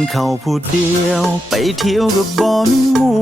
กินข้าผู้เดียว ไปเที่ยวกับบ่มีหมู่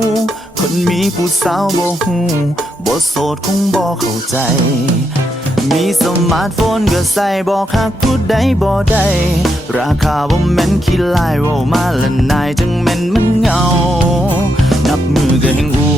คนมีผู้สาวบ่ฮู้บ่โสดคงบ่เข้าใจ มีสมาร์ทโฟนก็ใส่บอกหักผู้ใดบ่ได้ราคาบ่แม่นขี้ลายว้ามาละนายจังแม่นมันเงา นับมือก็แห่งอู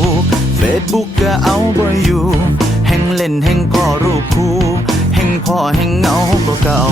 เฟซบุ๊กก็เอาบ่อยู่ แห่งเล่นแห่งก็รูปคู่ แห่งพ่อแห่งเงาก็เก่า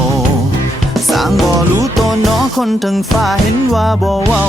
คนทั้งฟ้าเห็นว่าบ่เว้า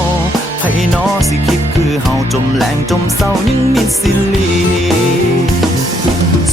ไผน้อสิคิดคือเฮาจมแหลงจมเศร้ายังมิดสิลี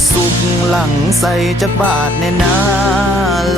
สุกหลังใส่จักบาทแน่นา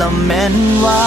ละแม่นว่า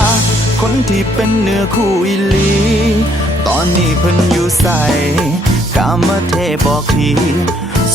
คนที่เป็นเนื้อคู่อีลี ตอนนี้เพิ่นอยู่ใส่กามเทบอกที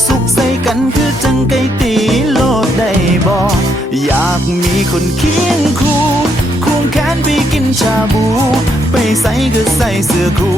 สุขใส่กันคือจังไก่ตีโลดได้บอกอยากมีคนเคียงคู่ควงแขนไปกินชาบูไป เสื้อครู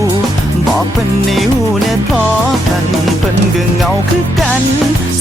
บอกเพิ่นในหูแน่พอกันเพิ่นก็เงาคือกัน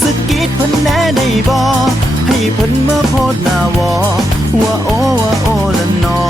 สกิดเพิ่นแน่ได้บอให้เพิ่นมาโพดหน้าวอว่าโอว่าโอละนอ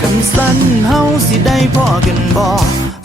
กันสั้นเฮาสิได้พอกันบ่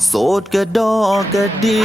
โสดก็ดอก็ดี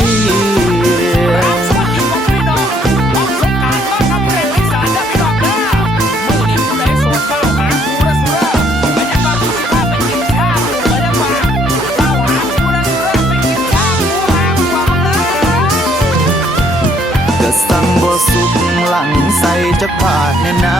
จักบาทแน่นา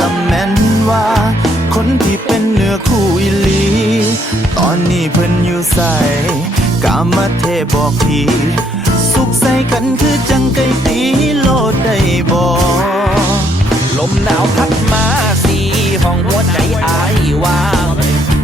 ละแม่นว่า คนที่เป็นเนื้อคู่อีหลี ตอนนี้เพิ่นอยู่ใส่กามาเทบอกที สุขใส่กันคือจังไก่ตีโลดได้บ่ลมหนาวพัดมาสีห้องหัวใจอายว่าง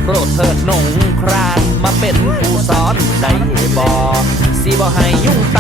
โปรดเถิดหนงครานมาเป็นผู้สอนได้บ่สิบ่ให้ยุ่งไต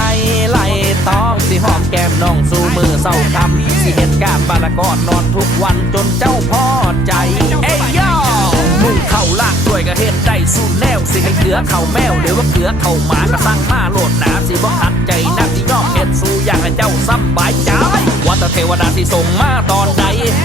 ล ตอมสิหอมแก้มน้องสู่มือเศร้าคำสิเหตุกาบาละกอนนอนทุกวันจนเจ้าพ่อใจ เอ้ยย่อมุ่งเข้าลากด้วยก็เห็นได้สู้แนวสิให้เกลือเข่าแมวหรือว่าเกลือเข่าหมากระสั่งมาโหลดหนาสิบ่ขัดใจนักสิยอมเห็นสู้อยากให้เจ้าสบายใจว่าแต่เทวดาสิส่งมาตอนใด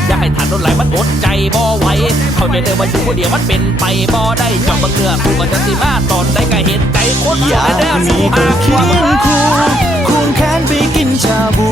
อยากให้ทานรถไหลมันอดใจบ่ไหวเข้าใจเดิมว่าอยู่คนเดียวมันเป็นไปบ่ได้จอมบังเงือคู่มันจะสิมาตอนใดก็เห็นใจคนอยากเด้อมีสู้คหานคียงคู่ แขนไปกินชาบู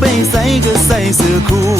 ไปใส่ก็ใส่เสื้อคู่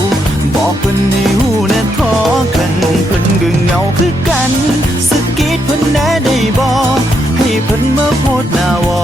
บอกเพิ่นให้หูแน่ทอกันเพิ่นก็เหงาคือกัน สกิดเพิ่นแน่ได้บ่ให้เพิ่นมาโพดหน้าวอ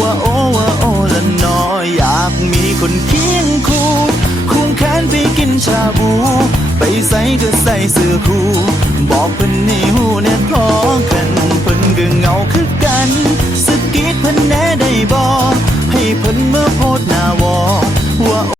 ว่าโอว่าโอละนออยากมีคนเคียงคู่ควงแขนไปกินชาบู ไปใส่ก็ใส่เสื้อคู่ บอกเพิ่นให้หูแน่ทอกัน